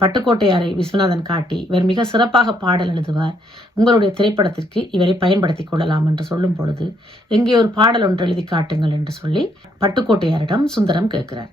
பட்டுக்கோட்டையாரை விஸ்வநாதன் காட்டி இவர் மிக சிறப்பாக பாடல் எழுதுவார். உங்களுடைய திரைப்படத்திற்கு இவரை பயன்படுத்திக் கொள்ளலாம் என்று சொல்லும் பொழுது எங்கே ஒரு பாடல் ஒன்று எழுதி காட்டுங்கள் என்று சொல்லி பட்டுக்கோட்டையாரிடம் சுந்தரம் கேட்கிறார்.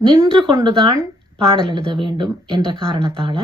நின்று கொண்டுதான் பாடல் எழுத வேண்டும் என்ற காரணத்தால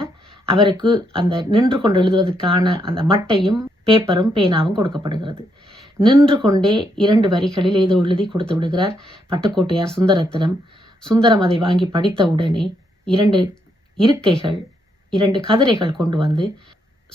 அவருக்கு அந்த நின்று கொண்டு எழுதுவதற்கான அந்த மட்டையும் பேப்பரும் பேனாவும் கொடுக்கப்படுகிறது. நின்று கொண்டே இரண்டு வரிகளில் ஏதோ எழுதி கொடுத்து விடுகிறார் பட்டுக்கோட்டையார் சுந்தரத்திடம். சுந்தரம் அதை வாங்கி படித்த உடனே இரண்டு இருக்கைகள் இரண்டு கதிரைகள் கொண்டு வந்து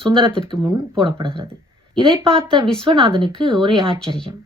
சுந்தரத்திற்கு முன் போடப்படுகிறது. இதை பார்த்த விஸ்வநாதனுக்கு ஒரே ஆச்சரியம்.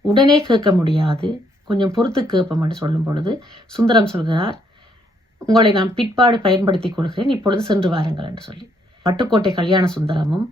உடனே கேட்க முடியாது. கொஞ்சம் பொறுத்து கேட்போம் என்று சொல்லும் பொழுது சுந்தரம் சொல்கிறார் உங்களை நான் பிற்பாடு பயன்படுத்திக் கொள்கிறேன். இப்பொழுது சென்று வாருங்கள் என்று சொல்லி. பட்டுக்கோட்டை கல்யாண சுந்தரமும்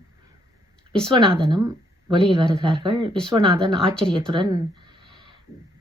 விஸ்வநாதனும் வெளியில் வருகிறார்கள். விஸ்வநாதன் ஆச்சரியத்துடன்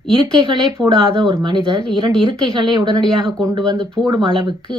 இருக்கைகளே போடாத ஒரு மனிதர் இரண்டு இருக்கைகளை உடனடியாக கொண்டு வந்து போடும் அளவுக்கு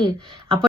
அப்ப